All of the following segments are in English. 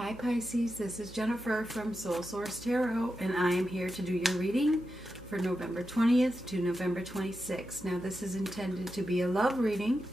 Hi Pisces, this is Jennifer from Soul Source Tarot, and I am here to do your reading for November 20th to November 26th. Now, this is intended to be a love reading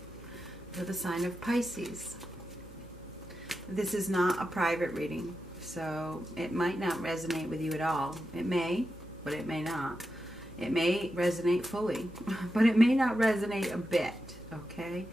for the sign of Pisces. This is not a private reading, so it might not resonate with you at all. It may, but it may not. It may resonate fully, but it may not resonate a bit, okay?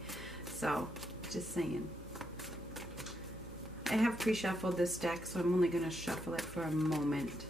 So, just saying. I have pre-shuffled this deck, so I'm only going to shuffle it for a moment.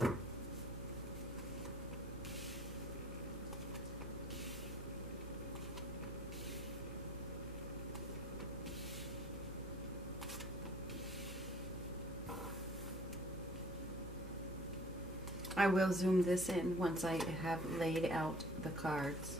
I will zoom this in once I have laid out the cards.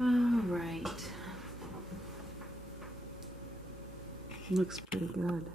All right. Looks pretty good.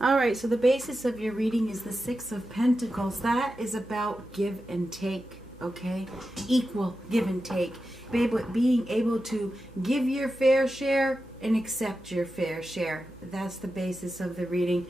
All right, so the basis of your reading is the Six of Pentacles. That is about give and take, okay? Equal give and take. Being able to give your fair share and accept your fair share. That's the basis of the reading.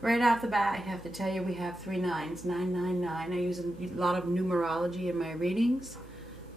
Right off the bat, I have to tell you we have three nines, nine, nine, nine. I use a lot of numerology in my readings.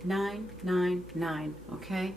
Nine, nine, nine, okay?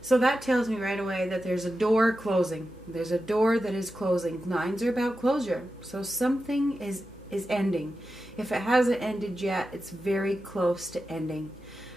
So that tells me right away that there's a door closing. There's a door that is closing. Nines are about closure. So something is is ending. If it hasn't ended yet, it's very close to ending.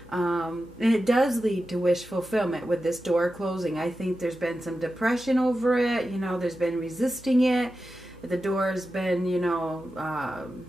Um, and it does lead to wish fulfillment with this door closing. I think there's been some depression over it. You know, there's been resisting it. The door's been, you know, um,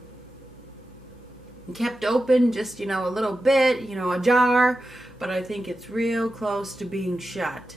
kept open just, you know, a little bit, you know, ajar but I think it's real close to being shut.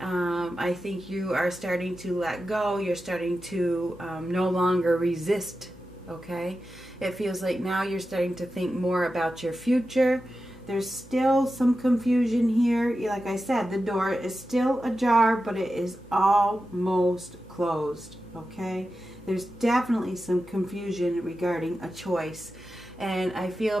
Um, I think you are starting to let go. You're starting to um, no longer resist. Okay? It feels like now you're starting to think more about your future. There's still some confusion here. Like I said, the door is still ajar, but it is almost closed. Okay? There's definitely some confusion regarding a choice and I feel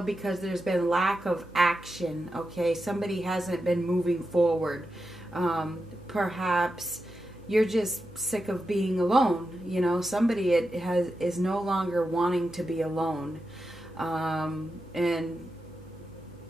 because there's been lack of action, okay, somebody hasn't been moving forward. Um, perhaps you're just sick of being alone. You know, somebody it has is no longer wanting to be alone, um, and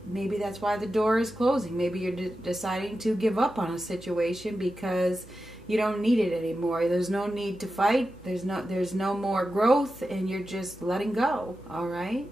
maybe that's why the door is closing. Maybe you're de deciding to give up on a situation because you don't need it anymore. There's no need to fight. There's no there's no more growth, and you're just letting go. All right.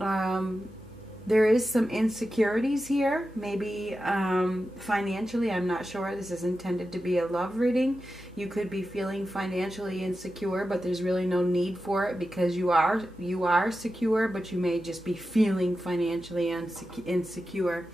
Um, there is some insecurities here, maybe um, financially. I'm not sure. This is intended to be a love reading. You could be feeling financially insecure, but there's really no need for it because you are you are secure, but you may just be feeling financially insecure.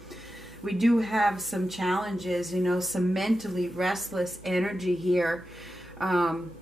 We do have some challenges, you know, some mentally restless energy here, um,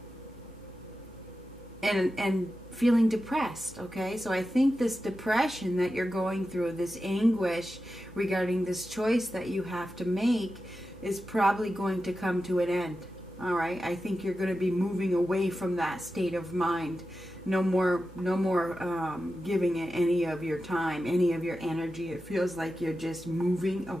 and and feeling depressed, okay? So I think this depression that you're going through, this anguish regarding this choice that you have to make is probably going to come to an end. All right? I think you're going to be moving away from that state of mind. No more no more um, giving it any of your time, any of your energy. It feels like you're just moving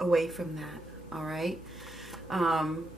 away from that. All right? Um,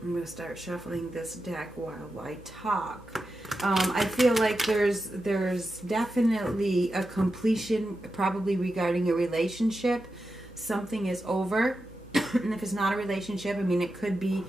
I'm going to start shuffling this deck while I talk. Um, I feel like there's there's definitely a completion, probably regarding a relationship. Something is over, and if it's not a relationship, I mean, it could be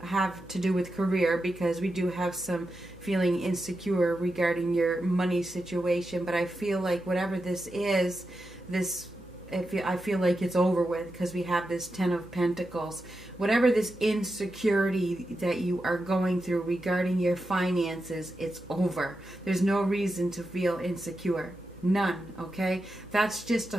have to do with career because we do have some feeling insecure regarding your money situation. But I feel like whatever this is, this I feel like it's over with because we have this Ten of Pentacles. Whatever this insecurity that you are going through regarding your finances, it's over. There's no reason to feel insecure. None, okay? That's just a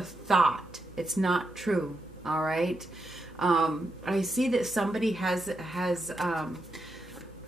thought. It's not true, all right? Um, I see that somebody has has um,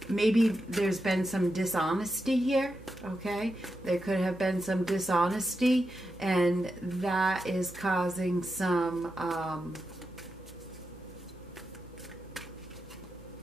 maybe there's been some dishonesty here, okay? There could have been some dishonesty, and that is causing some um,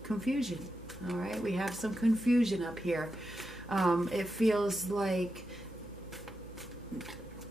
confusion. All right, we have some confusion up here. Um, it feels like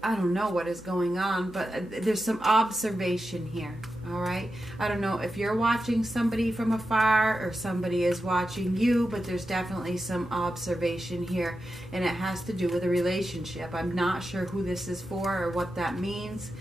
I don't know what is going on, but uh, there's some observation here. All right. I don't know if you're watching somebody from afar or somebody is watching you, but there's definitely some observation here, and it has to do with a relationship. I'm not sure who this is for or what that means,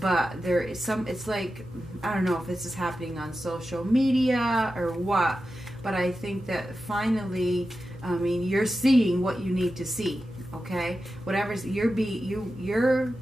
but there is some. It's like I don't know if this is happening on social media or what, but I think that finally, I mean, you're seeing what you need to see okay? Whatever's your be you your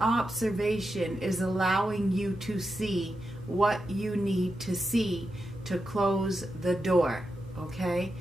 observation is allowing you to see what you need to see to close the door okay?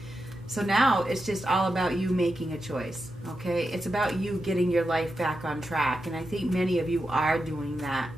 So now it's just all about you making a choice okay? It's about you getting your life back on track and i think many of you are doing that.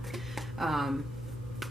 Um,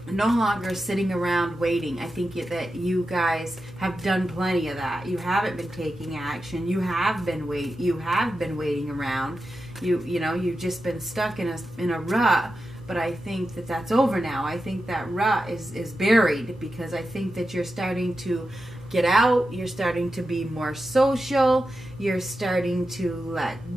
no longer sitting around waiting. I think that you guys have done plenty of that. You haven't been taking action. You have been wait. You have been waiting around. You you know you've just been stuck in a in a rut. But I think that that's over now. I think that rut is is buried because I think that you're starting to get out. You're starting to be more social. You're starting to let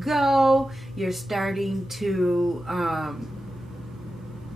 go. You're starting to. Um,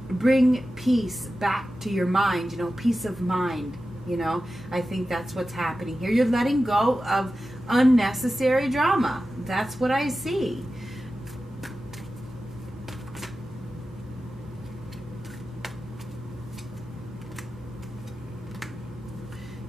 bring peace back to your mind, you know, peace of mind. You know, I think that's what's happening here. You're letting go of unnecessary drama. That's what I see.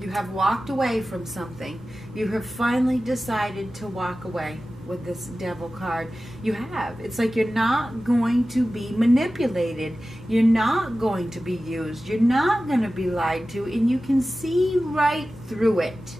You have walked away from something. You have finally decided to walk away with this devil card. You have. It's like you're not going to be manipulated. You're not going to be used. You're not going to be lied to. And you can see right through it.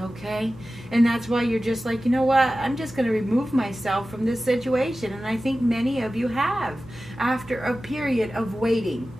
Okay? And that's why you're just like, you know what? I'm just going to remove myself from this situation. And I think many of you have after a period of waiting.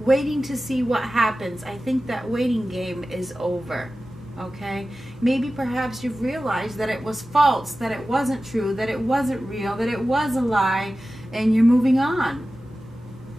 Waiting to see what happens. I think that waiting game is over okay? Maybe perhaps you've realized that it was false, that it wasn't true, that it wasn't real, that it was a lie, and you're moving on,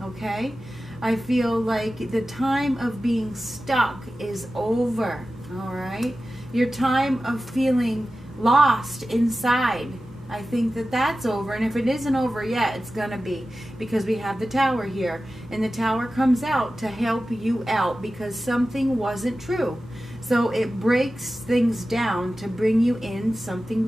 okay? I feel like the time of being stuck is over, all right? Your time of feeling lost inside. I think that that's over. And if it isn't over yet, it's going to be because we have the tower here. And the tower comes out to help you out because something wasn't true. So it breaks things down to bring you in something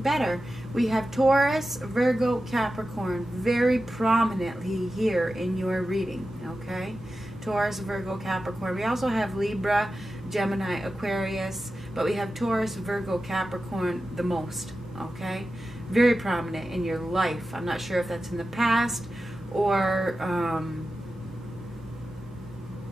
better. We have Taurus, Virgo, Capricorn very prominently here in your reading, okay? Taurus, Virgo, Capricorn. We also have Libra, Gemini, Aquarius, but we have Taurus, Virgo, Capricorn the most, okay? Very prominent in your life. I'm not sure if that's in the past or um,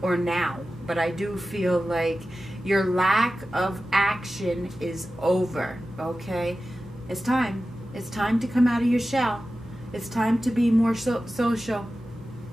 or now, but I do feel like your lack of action is over, okay? It's time. It's time to come out of your shell. It's time to be more so- social.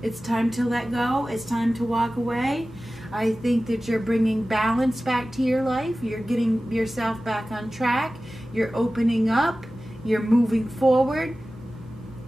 It's time to let go. It's time to walk away. I think that you're bringing balance back to your life. You're getting yourself back on track. You're opening up. You're moving forward.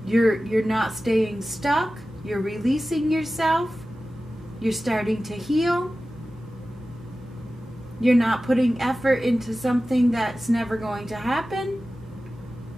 You're you're not staying stuck. You're releasing yourself. You're starting to heal. You're not putting effort into something that's never going to happen.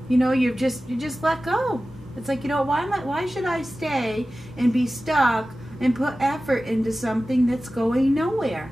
You know, you've just you just let go. It's like, you know, why am I why should I stay and be stuck and put effort into something that's going nowhere?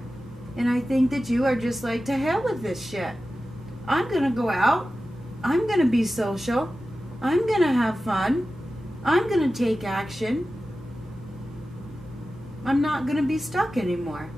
And I think that you are just like to hell with this shit. I'm going to go out. I'm going to be social. I'm going to have fun. I'm going to take action. I'm not going to be stuck anymore.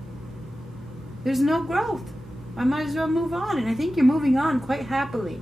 There's no growth. I might as well move on. And I think you're moving on quite happily.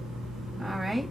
All right?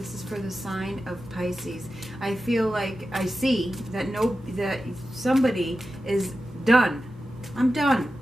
This is for the sign of Pisces. I feel like I see that no that somebody is done. I'm done.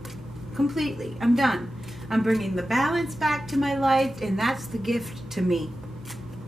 Completely. I'm done. I'm bringing the balance back to my life and that's the gift to me.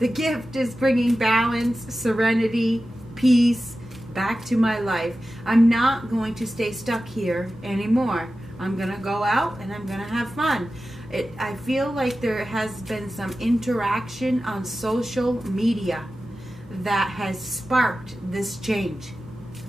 The gift is bringing balance, serenity, peace back to my life. I'm not going to stay stuck here anymore. I'm going to go out and I'm going to have fun. It, I feel like there has been some interaction on social media that has sparked this change.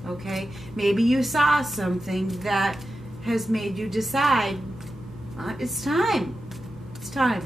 Okay? Maybe you saw something that has made you decide uh, it's time. It's time.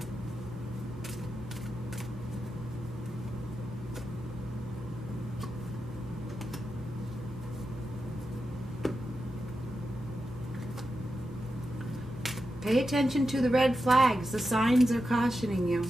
Pay attention to the red flags. The signs are cautioning you.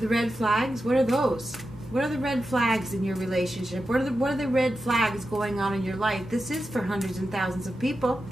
The red flags, what are those? What are the red flags in your relationship? What are the what are the red flags going on in your life? This is for hundreds and thousands of people.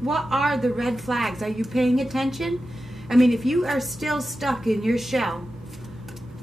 What are the red flags? Are you paying attention? I mean, if you are still stuck in your shell,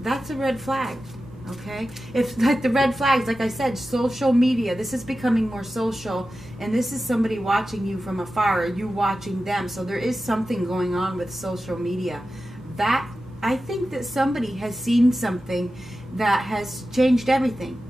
that's a red flag okay? If like the red flags like i said social media this is becoming more social and this is somebody watching you from afar you watching them so there is something going on with social media. That i think that somebody has seen something that has changed everything.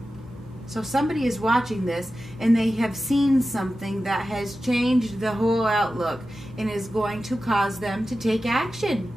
So somebody is watching this and they have seen something that has changed the whole outlook and is going to cause them to take action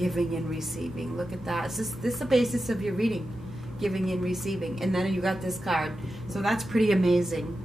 giving and receiving. Look at that. This is, this is the basis of your reading, giving and receiving. And then you got this card. So that's pretty amazing.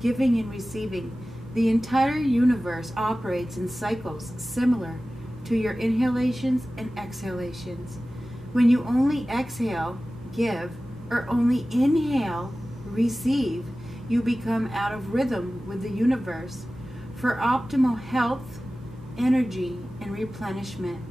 Giving and receiving. The entire universe operates in cycles similar to your inhalations and exhalations. When you only exhale, give, or only inhale, receive, you become out of rhythm with the universe. For optimal health, energy, and replenishment,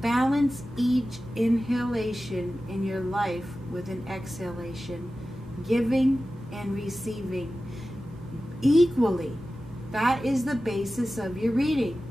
Balance each inhalation in your life with an exhalation, giving and receiving equally. That is the basis of your reading.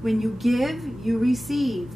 When you give, you receive.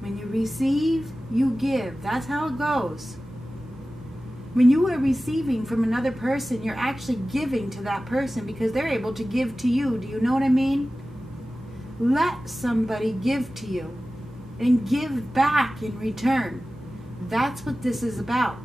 When you receive, you give. That's how it goes. When you are receiving from another person, you're actually giving to that person because they're able to give to you. Do you know what I mean? Let somebody give to you and give back in return. That's what this is about.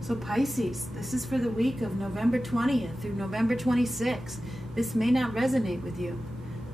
So, Pisces, this is for the week of November 20th through November 26th. This may not resonate with you.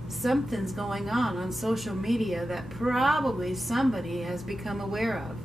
Something's going on on social media that probably somebody has become aware of.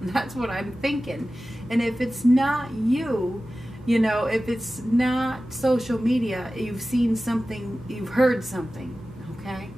That's what I'm thinking. And if it's not you, you know, if it's not social media, you've seen something, you've heard something, okay?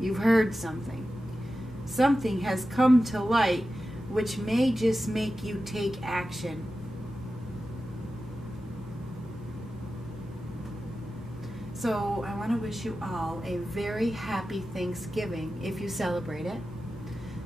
You've heard something. Something has come to light which may just make you take action. So, I want to wish you all a very happy Thanksgiving if you celebrate it.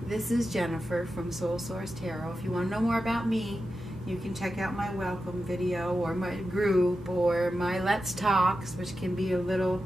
This is Jennifer from Soul Source Tarot. If you want to know more about me, you can check out my welcome video or my group or my Let's Talks, which can be a little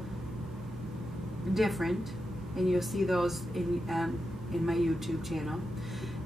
different. And you'll see those in, um, in my YouTube channel.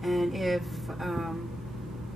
And if um,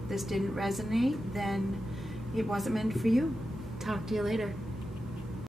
this didn't resonate, then it wasn't meant for you. Talk to you later.